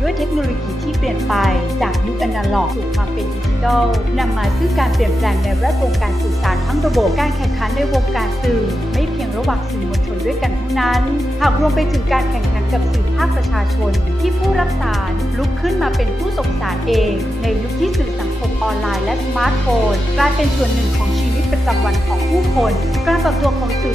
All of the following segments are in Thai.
ด้วยเทคโนโลยีที่เปลี่ยนไปจากยุคอดีตสู่ความเป็นดิจิทัลนำมาซึ่งการเปลี่ยนแปลงในแวดวงการสื่อสารทั้งระบบการแข่งขันในวงการสื่อ ไม่เพียงระหว่างสื่อมวลชนด้วยกันเท่านั้น หากรวมไปถึงการแข่งขันกับสื่อภาคประชาชน ที่ผู้รับสารลุกขึ้นมาเป็นผู้ส่งสารเอง ในยุคที่สื่อสังคมออนไลน์และสมาร์ทโฟน กลายเป็นส่วนหนึ่งของชีวิตประจำวันของผู้คน การปรับตัวของสื่อ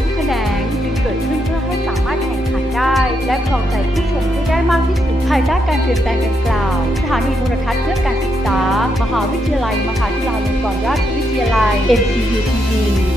ทุกแขนงจึงเกิดขึ้นเพื่อให้สามารถแข่งขันได้ และครองใจผู้ชมให้ได้มากที่สุดภายใต้การเปลี่ยนแปลงดังกล่าวสถานีโทรทัศน์เพื่อการศึกษา มหาวิทยาลัย มหาจุฬาลงกรณราชวิทยาลัย MCU TV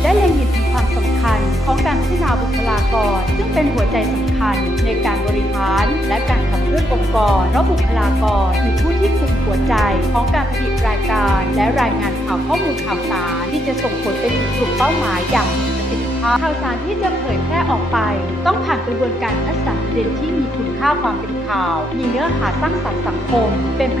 ได้เล็งเห็นถึงความสำคัญของการพัฒนาบุคลากร ซึ่งเป็นหัวใจสำคัญในการบริหาร และการขับเคลื่อนองค์กรเพราะบุคลากรคือผู้ที่คุมหัวใจของการผลิตรายการ และรายงานข่าวข้อมูลข่าวสารที่จะส่งผลไปถึงกลุ่มเป้าหมายอย่างมี สิทธิภาพข่าวสารที่จะเผยแพร่ออกไป ต้องผ่านกระบวนการคัดสรรประเด็นที่มีคุณค่าความเป็นข่าว มีเนื้อหาสร้างสรรค์สังคม เป็นป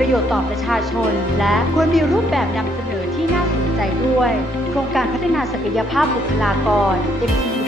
ระโยชน์ต่อประชาชน และควรมีรูปแบบนำเสนอที่น่าสนใจด้วย โครงการพัฒนาศักยภาพบุคลากร MCU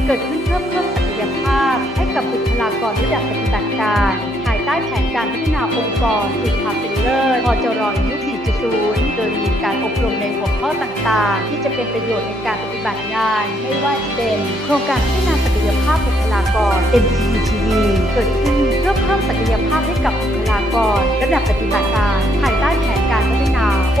เกิดขึ้นเพื่อเพิ่มศักยภาพ ให้กับบุคลากรระดับปฏิบัติการ ภายใต้แผนการพัฒนาองค์กรสู่ความเป็น เลิศพจรอยุค4.0 โดยมีการอบรมในหัวข้อต่างๆ ที่จะเป็นประโยชน์ในการปฏิบัติงาน ไม่ว่าจะเป็นโครงการพัฒนาศักยภาพบุคลากร MCTV เกิดขึ้นเพื่อเพิ่มศักยภาพให้กับบุคลากร ระดับปฏิบัติการภายใต้แผนการพัฒนา อ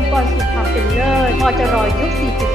งค์กรสู่ความเป็นเลิศพจรอยุค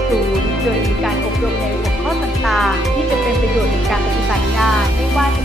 4.0 โดยมีการอบรมในหัวข้อต่างๆ ที่จะเป็นประโยชน์ในการปฏิบัติงาน ไม่ว่าจะ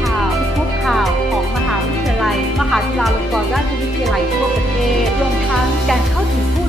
ข่า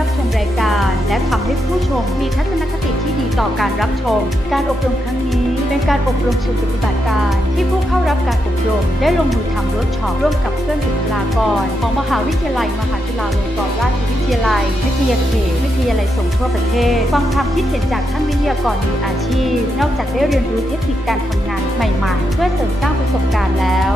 รับชมรายการ และทำให้ผู้ชมมีทัศนคติที่ดีต่อการรับชม การอบรมครั้งนี้เป็นการอบรมเชิงปฏิบัติการ ที่ผู้เข้ารับการอบรม ได้ลงมือทำเวิร์กช็อปร่วมกับเพื่อนบุคลากร ของมหาวิทยาลัย มหาจุฬาลงกรณราชวิทยาลัย วิทยาเขตวิทยาลัยสงฆ์ทั่วประเทศฟังความคิดเห็นจากท่านวิทยากรมืออาชีพ นอกจากได้เรียนรู้เทคนิคการทำงานใหม่ ๆ เพื่อเสริมสร้างประสบการณ์แล้ว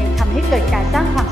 ยังทำให้เกิดการสร้างความ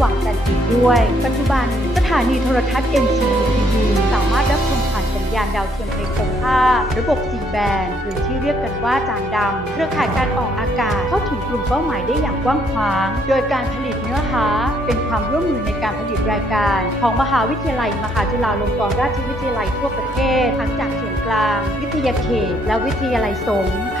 หว่างกันอีกด้วย ปัจจุบันสถานีโทรทัศน์ MCU TV สามารถรับชมผ่านสัญญาณดาวเทียมเพลงคมภาพระบบ C แบนหรือที่เรียกกันว่าจานดำเครือข่ายการออกอากาศเข้าถึงกลุ่มเป้าหมายได้อย่างกว้างขวาง โดยการผลิตเนื้อหา เป็นความร่วมมือในการผลิตรายการ ของมหาวิทยาลัย มหาจุฬาลงกรณราชวิทยาลัยทั่วประเทศทั้งจากส่วนกลาง วิทยาเขต และวิทยาลัยสงฆ์ห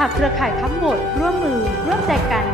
ากเครือข่ายทั้งหมด ร่วมมือร่วมใจกัน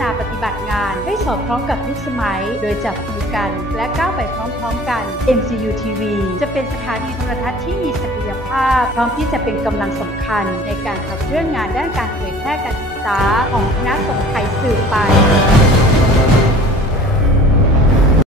นาปฏิบัติงาน ให้สอดคล้องกับยุคสมัย โดยจับมือกัน และก้าวไปพร้อมๆกัน MCU TV จะเป็นสถานีโทรทัศน์ที่มีศักยภาพ พร้อมที่จะเป็นกำลังสำคัญ ในการขับเคลื่อนงานด้านการเผยแพร่การศึกษาของคณะสงฆ์ไทยสื่อไป